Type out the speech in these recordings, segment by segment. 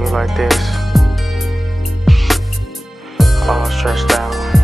you like this. All stressed out.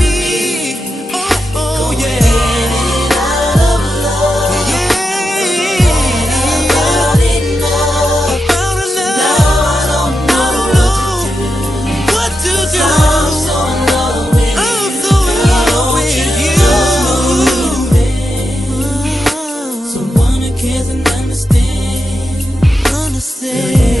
Can't understand, Understand.